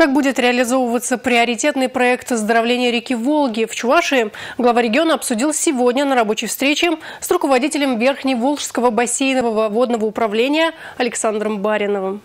Как будет реализовываться приоритетный проект оздоровления реки Волги в Чувашии, глава региона обсудил сегодня на рабочей встрече с руководителем Верхневолжского бассейнового водного управления Александром Бариновым.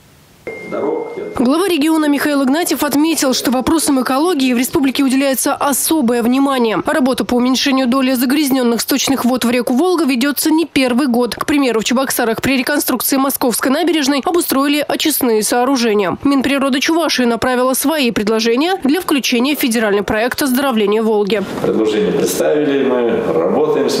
Глава региона Михаил Игнатьев отметил, что вопросам экологии в республике уделяется особое внимание. Работа по уменьшению доли загрязненных сточных вод в реку Волга ведется не первый год. К примеру, в Чебоксарах при реконструкции Московской набережной обустроили очистные сооружения. Минприрода Чувашии направила свои предложения для включения в федеральный проект оздоровления Волги. Предложение представили, мы работаем с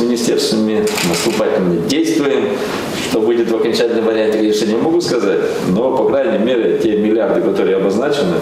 министерствами, наступательно действуем. Что будет в окончательном варианте, конечно, не могу сказать, но, по крайней мере, те миллиарды, которые обозначены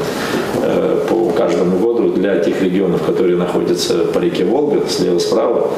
э, по каждому году для тех регионов, которые находятся по реке Волга, слева-справа,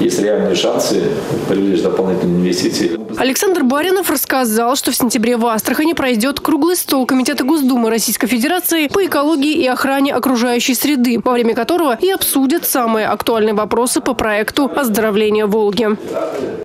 есть реальные шансы привлечь дополнительные инвестиции. Александр Баринов рассказал, что в сентябре в Астрахани пройдет круглый стол Комитета Госдумы Российской Федерации по экологии и охране окружающей среды, во время которого и обсудят самые актуальные вопросы по проекту оздоровления Волги.